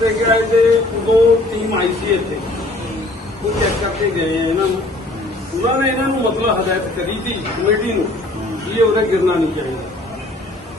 ਦੇ ਕੇ ਆਏ ਤੇ ਉਦੋਂ ਟੀਮ ਆਈ ਸੀ ਇੱਥੇ। ਉਹ ਚੈੱਕ ਕਰਕੇ ਗਏ ਆ ਇਹਨਾਂ ਨੂੰ। ਉਹਨਾਂ ਨੇ ਇਹਨਾਂ ਨੂੰ ਮਤਲਬ ਹਦਾਇਤ ਕਰੀ ਸੀ ਕਮੇਟੀ ਨੂੰ ਕਿ ਇਹ ਉਹਦੇ ਗਿਰਨਾ ਨਹੀਂ ਚਾਹੀਦਾ।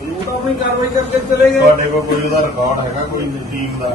ਉਹ ਤਾਂ ਆਪਣੀ ਕਾਰਵਾਈ ਕਰਕੇ ਚਲੇ ਗਏ। ਤੁਹਾਡੇ ਕੋਲ ਕੋਈ ਉਹਦਾ ਰਿਕਾਰਡ ਹੈਗਾ ਕੋਈ ਟੀਮ ਦਾ?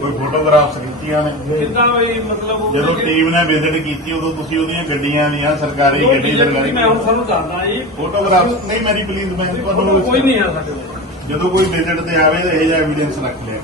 ਕੋਈ ਫੋਟੋਗ੍ਰਾਫਸ ਕੀਤੀਆਂ ਨੇ? ਕਿੱਦਾਂ ਵੀ ਮਤਲਬ ਜਦੋਂ ਟੀਮ ਨੇ ਵਿਜ਼ਿਟ ਕੀਤੀ ਉਦੋਂ ਤੁਸੀਂ ਉਹਦੀਆਂ ਗੱਡੀਆਂ ਦੀਆਂ ਸਰਕਾਰੀ ਉਹ ਗੱਡੀ ਲਗਾਈ? ਮੈਂ ਹੁਣ ਤੁਹਾਨੂੰ ਦੱਸਦਾ ਜੀ। ਫੋਟੋਗ੍ਰਾਫਸ ਨਹੀਂ ਮੇਰੀ ਪਲੀਜ਼ ਮੈਂ ਤੁਹਾਨੂੰ ਕੋਈ ਨਹੀਂ ਆ ਸਾਡੇ ਜਦੋਂ ਕੋਈ ਵਿਜ਼ਿਟ ਤੇ ਆਵੇ ਤਾਂ ਇਹ ਜਿਹਾ ਐਵੀਡੈਂਸ ਰੱਖ ਲਿਆ।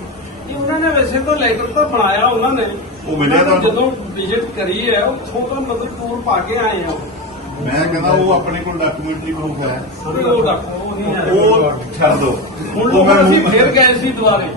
ਉਹਨਾਂ ਨੇ ਵੈਸੇ ਤਾਂ ਲੈਟਰ ਤਾਂ ਬਣਾਇਆ ਉਹਨਾਂ ਨੇ। ਉਹ ਮਿਲਿਆ ਉਹਨਾਂ ਨੇ ਤੁਹਾਨੂੰ? ਜਦੋਂ ਵਿਜ਼ਿਟ ਕਰੀ ਹੈ ਉੱਥੋਂ ਤਾਂ ਮਤਲਬ ਟੂਰ ਪਾ ਕੇ ਆਏ ਆ ਉਹ। ਮੈਂ ਕਹਿੰਦਾ ਉਹ ਆਪਣੇ ਕੋਲ ਡਾਕੂਮੈਂਟਰੀ ਪ੍ਰੂਫ ਹੈ। ਉਹਦੇ ਉਹ ਰੱਖੋ ਉਹ ਨਹੀਂ ਹੈ ਉਹ ਛੱਡ ਦਿਓ ਹੁਣ ਉਹ ਮੈਂ ਅਸੀਂ ਫੇਰ ਗਏ ਸੀ ਦੁਬਾਰੇ।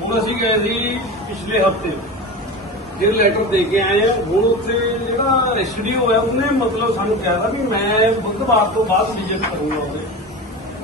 ਹੁਣ ਅਸੀਂ ਗਏ ਸੀ ਪਿਛਲੇ ਹਫ਼ਤੇ। ਫਿਰ ਲੈਟਰ ਦੇ ਕੇ ਆਏ ਆ। ਹੁਣ ਉੱਥੇ ਜਿਹੜਾ ਐਸਡੀਓ ਹੈ ਉਹਨੇ ਮਤਲਬ ਸਾਨੂੰ ਕਹਿਦਾ ਵੀ ਮੈਂ ਬੁੱਧਵਾਰ ਤੋਂ ਬਾਅਦ ਵਿਜ਼ਿਟ ਕਰੂੰਗਾ ਉਹਦੇ।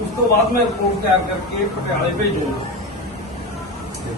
ਉਸ ਤੋਂ ਬਾਅਦ ਮੈਂ ਰਿਪੋਰਟ ਤਿਆਰ ਕਰਕੇ ਪਟਿਆਲੇ ਭੇਜੂੰਗਾ।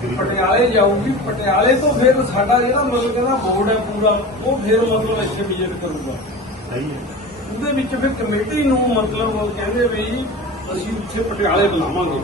ਪਟਿਆਲੇ ਜਾਊਗੀ ਪਟਿਆਲੇ ਤੋਂ ਫਿਰ ਸਾਡਾ ਜਿਹੜਾ ਮਤਲਬ ਕਹਿੰਦਾ ਬੋਰਡ ਹੈ ਪੂਰਾ ਉਹ ਫਿਰ ਮਤਲਬ ਇੱਥੇ ਵਿਜ਼ਿਟ ਕਰੂਗਾ। ਸਹੀ ਹੈ। ਉਹਦੇ ਵਿੱਚ ਫਿਰ ਕਮੇਟੀ ਨੂੰ ਮਤਲਬ ਉਹ ਕਹਿੰਦੇ ਵੀ ਅਸੀਂ ਉੱਥੇ ਪਟਿਆਲੇ ਬੁਲਾਵਾਂਗੇ।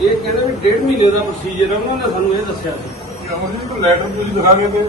ਇਹ ਕਹਿੰਦੇ ਵੀ ਡੇਢ ਮਹੀਨੇ ਦਾ ਪ੍ਰੋਸੀਜਰ ਹੈ ਉਹਨਾਂ ਨੇ ਸਾਨੂੰ ਇਹ ਦੱਸਿਆ ਸੀ। ਅਮਰਜੀਤ ਨੂੰ ਲੈਟਰ ਤੁਸੀਂ ਦਿਖਾ ਕੇ ਤੇ?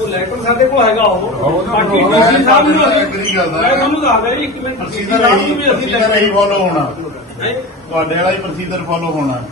ਉਹ ਲੈਟਰ ਸਾਡੇ ਕੋਲ ਹੈਗਾ ਉਹ। ਬਾਕੀ ਡੀਸੀ ਸਾਹਿਬ ਨੂੰ ਅਸੀਂ। ਮੈਂ ਤੁਹਾਨੂੰ ਦੱਸਦਾ ਜੀ ਇੱਕ ਮਿੰਟ। ਡੀਸੀ ਪ੍ਰੋਸੀਜਰ ਸਾਹਿਬ ਇਹੀ ਨੂੰ ਵੀ ਅਸੀਂ ਪ੍ਰੋਸੀਜਰ ਇਹੀ ਫੋਲੋ ਹੋਣਾ। ਹੈਂ? ਤੁਹਾਡੇ ਵਾਲਾ ਹੀ ਪ੍ਰੋਸੀਜਰ ਫੋਲੋ ਹੋਣਾ।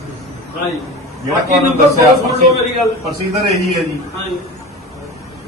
ਹਾਂ ਜੀ ਜਿਹੜਾ ਬਾਕੀ ਤੁਹਾਨੂੰ ਨੰਬਰ ਦੱਸਿਆ ਸੁਣ ਲਓ ਮੇਰੀ ਗੱਲ। ਪ੍ਰੋਸੀਜਰ ਇਹੀ ਹੈ ਜੀ। ਹਾਂ ਜੀ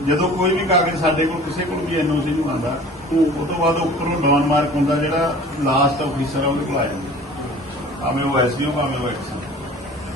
ਜਦੋਂ ਕੋਈ ਵੀ ਕਾਗਜ਼ ਸਾਡੇ ਕੋਲ ਕਿਸੇ ਕੋਲ ਵੀ ਐਨਓਸੀ ਨੂੰ ਆਉਂਦਾ ਉਹ ਤੋਂ ਬਾਅਦ ਉੱਪਰੋਂ ਡਾਊਨ ਮਾਰਕ ਹੁੰਦਾ ਜਿਹੜਾ ਲਾਸਟ ਆਫੀਸਰ ਆ ਉਹਦੇ ਕੋਲ ਆ ਜਾਂਦਾ। ਭਾਵੇਂ ਉਹ ਐਸਡੀਓ ਭਾਵੇਂ ਉਹ ਐਕਸ਼ਨ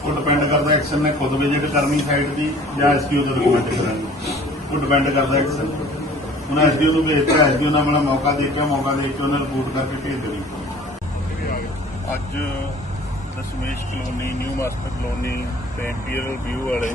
ਉਹ ਡਿਪੈਂਡ ਕਰਦਾ ਐਕਸ਼ਨ ਨੇ ਖੁਦ ਵਿਜ਼ਿਟ ਕਰਨੀ ਸਾਈਟ ਦੀ ਜਾਂ ਐਸਡੀਓ ਤੋਂ ਰਿਕਮੈਂਡ ਕਰਾਂਗੇ। ਉਹ ਡਿਪੈਂਡ ਕਰਦਾ ਐਕਸ਼ਨ ਹੁਣ ਐਸਡੀਓ ਨੂੰ ਭੇਜਤਾ ਐਸਡੀਓ ਨਾਲ ਬੜਾ ਮੌਕਾ ਦੇ ਕੇ ਮੌਕਾ ਦੇ ਕੇ ਉਹਨਾਂ ਰਿਪੋਰਟ ਕਰਕੇ ਭੇਜ ਦੇਣੀ। ਅੱਜ Dashmesh colony, new master colony ਤੇ ਇੰਪੀਰੀਅਲ ਵਿਊ ਵਾਲੇ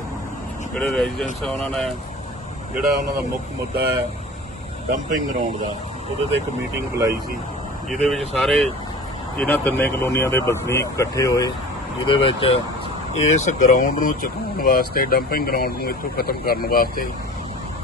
ਜਿਹੜੇ ਰੈਜ਼ੀਡੈਂਸ ਆ ਉਹਨਾਂ ਨੇ, ਜਿਹੜਾ ਉਹਨਾਂ ਦਾ ਮੁੱਖ ਮੁੱਦਾ ਹੈ ਡੰਪਿੰਗ ਗਰਾਊਂਡ ਦਾ, ਉਹਦੇ ਤੇ ਇੱਕ ਮੀਟਿੰਗ ਬੁਲਾਈ ਸੀ, ਜਿਹਦੇ ਵਿੱਚ ਸਾਰੇ ਇਹਨਾਂ ਤਿੰਨੇ ਕਲੋਨੀਆਂ ਦੇ ਵਸਨੀਕ ਇਕੱਠੇ ਹੋਏ, ਜਿਹਦੇ ਵਿੱਚ ਇਸ ਗਰਾਊਂਡ ਨੂੰ ਚੁਕਾਉਣ ਵਾਸਤੇ ਡੰਪਿੰਗ ਗਰਾਊਂਡ ਨੂੰ ਇੱਥੋਂ ਖਤਮ ਕਰਨ ਵਾਸਤੇ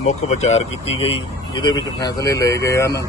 ਮੁੱਖ ਵਿਚਾਰ ਕੀਤੀ ਗਈ, ਜਿਹਦੇ ਵਿੱਚ ਫੈਸਲੇ ਲਏ ਗਏ ਹਨ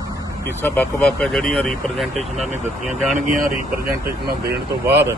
ਕਿ ਸਭ ਵੱਖ-ਵੱਖ ਜਿਹੜੀਆਂ ਰਿਪਰੈਜ਼ੈਂਟੇਸ਼ਨਾਂ ਨੇ ਦਿੱਤੀਆਂ ਜਾਣਗੀਆਂ ਰਿਪਰੈਜ਼ੈਂਟੇਸ਼ਨਾਂ ਦੇਣ ਤੋਂ ਬਾਅਦ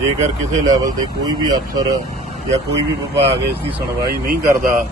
ਜੇਕਰ ਕਿਸੇ ਲੈਵਲ ਤੇ ਕੋਈ ਵੀ ਅਫਸਰ ਜਾਂ ਕੋਈ ਵੀ ਵਿਭਾਗ ਇਸ ਦੀ ਸੁਣਵਾਈ ਨਹੀਂ ਕਰਦਾ,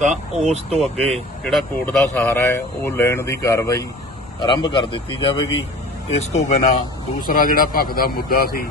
ਤਾਂ ਉਸ ਤੋਂ ਅੱਗੇ ਜਿਹੜਾ ਕੋਰਟ ਦਾ ਸਹਾਰਾ ਹੈ, ਉਹ ਲੈਣ ਦੀ ਕਾਰਵਾਈ ਆਰੰਭ ਕਰ ਦਿੱਤੀ ਜਾਵੇਗੀ। ਇਸ ਤੋਂ ਬਿਨਾ ਦੂਸਰਾ ਜਿਹੜਾ ਭੱਖ ਦਾ ਮੁੱਦਾ ਸੀ,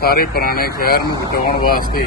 ਸਾਰੇ ਪੁਰਾਣੇ ਸ਼ਹਿਰ ਨੂੰ ਬਚਾਉਣ ਵਾਸਤੇ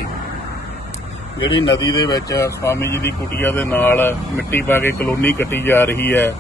ਜਿਹੜੀ ਨਦੀ ਦੇ ਵਿੱਚ ਸਵਾਮੀ ਜੀ ਦੀ ਕੁਟੀਆ ਦੇ ਨਾਲ ਮਿੱਟੀ ਪਾ ਕੇ ਕਲੋਨੀ ਕੱਟੀ ਜਾ ਰਹੀ ਹੈ,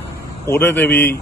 ਉਹਦੇ ਤੇ ਵੀ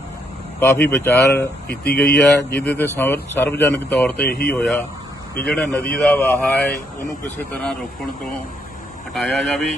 ਕਾਫੀ ਵਿਚਾਰ ਕੀਤੀ ਗਈ ਹੈ, ਜਿਹਦੇ ਤੇ ਸਰਵ- ਸਰਵਜਨਕ ਤੌਰ ਤੇ ਇਹੀ ਹੋਇਆ ਕਿ ਜਿਹੜਾ ਨਦੀ ਦਾ ਵਹਾਅ ਹੈ, ਉਹਨੂੰ ਕਿਸੇ ਤਰ੍ਹਾਂ ਰੋਕਣ ਤੋਂ ਹਟਾਇਆ ਜਾਵੇ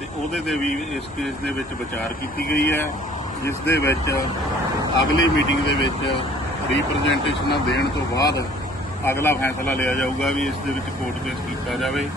ਤੇ ਉਹਦੇ ਤੇ ਵੀ ਇਸ ਕੇਸ ਦੇ ਵਿੱਚ ਵਿਚਾਰ ਕੀਤੀ ਗਈ ਹੈ, ਜਿਸ ਦੇ ਵਿੱਚ ਅਗਲੀ ਮੀਟਿੰਗ ਦੇ ਵਿੱਚ ਰਿਪਰੈਜ਼ੈਂਟੇਸ਼ਨਾਂ ਦੇਣ ਤੋਂ ਬਾਅਦ ਅਗਲਾ ਫੈਸਲਾ ਲਿਆ ਜਾਊਗਾ ਵੀ ਇਸ ਦੇ ਵਿੱਚ ਕੋਰਟ ਕੇਸ ਕੀਤਾ ਜਾਵੇ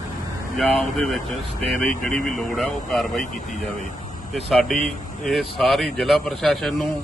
ਜਾਂ ਉਹਦੇ ਵਿੱਚ ਸਟੇ ਦੀ ਜਿਹੜੀ ਵੀ ਲੋੜ ਹੈ, ਉਹ ਕਾਰਵਾਈ ਕੀਤੀ ਜਾਵੇ। ਤੇ ਸਾਡੀ ਇਹ ਸਾਰੀ ਜ਼ਿਲ੍ਹਾ ਪ੍ਰਸ਼ਾਸਨ ਨੂੰ,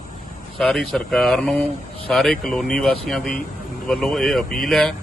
ਸਾਰੀ ਸਰਕਾਰ ਨੂੰ, ਸਾਰੇ ਕਲੋਨੀ ਵਾਸੀਆਂ ਦੀ ਵੱਲੋਂ ਇਹ ਅਪੀਲ ਹੈ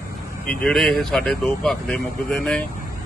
ਕਿ ਜਿਹੜੇ ਇਹ ਸਾਡੇ ਦੋ ਭੱਖ ਦੇ ਮੁੱਕਦੇ ਨੇ,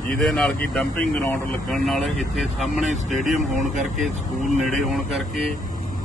ਜਿਹਦੇ ਨਾਲ ਕਿ ਡੰਪਿੰਗ ਗਰਾਊਂਡ ਲੱਗਣ ਨਾਲ ਇੱਥੇ ਸਾਹਮਣੇ ਸਟੇਡੀਅਮ ਹੋਣ ਕਰਕੇ ਸਕੂਲ ਨੇੜੇ ਹੋਣ ਕਰਕੇ,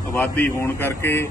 ਆਬਾਦੀ ਹੋਣ ਕਰਕੇ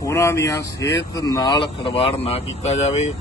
ਉਹਨਾਂ ਦੀਆਂ ਸਿਹਤ ਨਾਲ ਖੜਵਾੜ ਨਾ ਕੀਤਾ ਜਾਵੇ।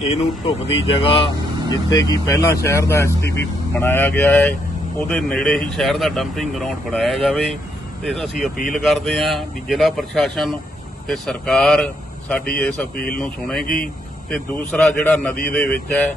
ਇਹਨੂੰ ਢੁਕਦੀ ਜਗ੍ਹਾ ਜਿੱਥੇ ਕਿ ਪਹਿਲਾਂ ਸ਼ਹਿਰ ਦਾ ਐਸਟੀਪੀ ਬਣਾਇਆ ਗਿਆ ਹੈ, ਉਹਦੇ ਨੇੜੇ ਹੀ ਸ਼ਹਿਰ ਦਾ ਡੰਪਿੰਗ ਗਰਾਊਂਡ ਬਣਾਇਆ ਜਾਵੇ। ਤੇ ਅਸੀਂ ਅਪੀਲ ਕਰਦੇ ਹਾਂ ਕਿ ਜ਼ਿਲ੍ਹਾ ਪ੍ਰਸ਼ਾਸਨ ਤੇ ਸਰਕਾਰ ਸਾਡੀ ਇਸ ਅਪੀਲ ਨੂੰ ਸੁਣੇਗੀ। ਤੇ ਦੂਸਰਾ ਜਿਹੜਾ ਨਦੀ ਦੇ ਵਿੱਚ ਹੈ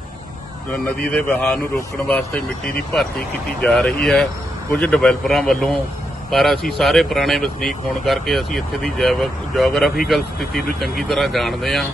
ਨਦੀ ਦੇ ਵਹਾਅ ਨੂੰ ਰੋਕਣ ਵਾਸਤੇ ਮਿੱਟੀ ਦੀ ਭਰਤੀ ਕੀਤੀ ਜਾ ਰਹੀ ਹੈ। ਕੁਝ ਡਿਵੈਲਪਰਾਂ ਵੱਲੋਂ, ਪਰ ਅਸੀਂ ਸਾਰੇ ਪੁਰਾਣੇ ਵਸਨੀਕ ਹੋਣ ਕਰਕੇ ਅਸੀਂ ਇੱਥੇ ਦੀ ਜੀਓਗ੍ਰਾਫੀਕਲ ਸਥਿਤੀ ਨੂੰ ਚੰਗੀ ਤਰ੍ਹਾਂ ਜਾਣਦੇ ਹਾਂ।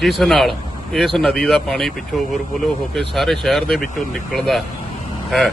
ਜਿਸ ਨਾਲ ਇਸ ਨਦੀ ਦਾ ਪਾਣੀ ਪਿੱਛੋਂ ਓਵਰਫਲੋ ਹੋ ਕੇ ਸਾਰੇ ਸ਼ਹਿਰ ਦੇ ਵਿੱਚੋਂ ਨਿਕਲਦਾ ਹੈ।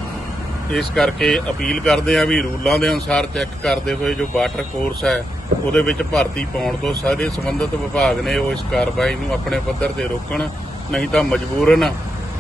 ਇਸ ਕਰਕੇ ਅਪੀਲ ਕਰਦੇ ਹਾਂ ਵੀ ਰੂਲਾਂ ਦੇ ਅਨੁਸਾਰ ਚੈੱਕ ਕਰਦੇ ਹੋਏ ਜੋ ਵਾਟਰ ਕੋਰਸ ਹੈ, ਉਹਦੇ ਵਿੱਚ ਭਰਤੀ ਪਾਉਣ ਤੋਂ ਸਾਰੇ ਸੰਬੰਧਿਤ ਵਿਭਾਗ ਨੇ ਉਹ ਇਸ ਕਾਰਵਾਈ ਨੂੰ ਆਪਣੇ ਪੱਧਰ ਤੇ ਰੋਕਣ, ਨਹੀਂ ਤਾਂ ਮਜਬੂਰਨ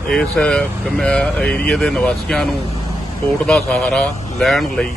ਇਸ ਕਮ- ਏਰੀਏ ਦੇ ਨਿਵਾਸੀਆਂ ਨੂੰ ਕੋਰਟ ਦਾ ਸਹਾਰਾ ਲੈਣ ਲਈ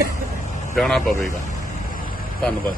ਜਾਣਾ ਪਵੇਗਾ। ਧੰਨਵਾਦ।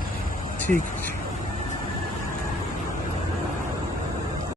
ਠੀਕ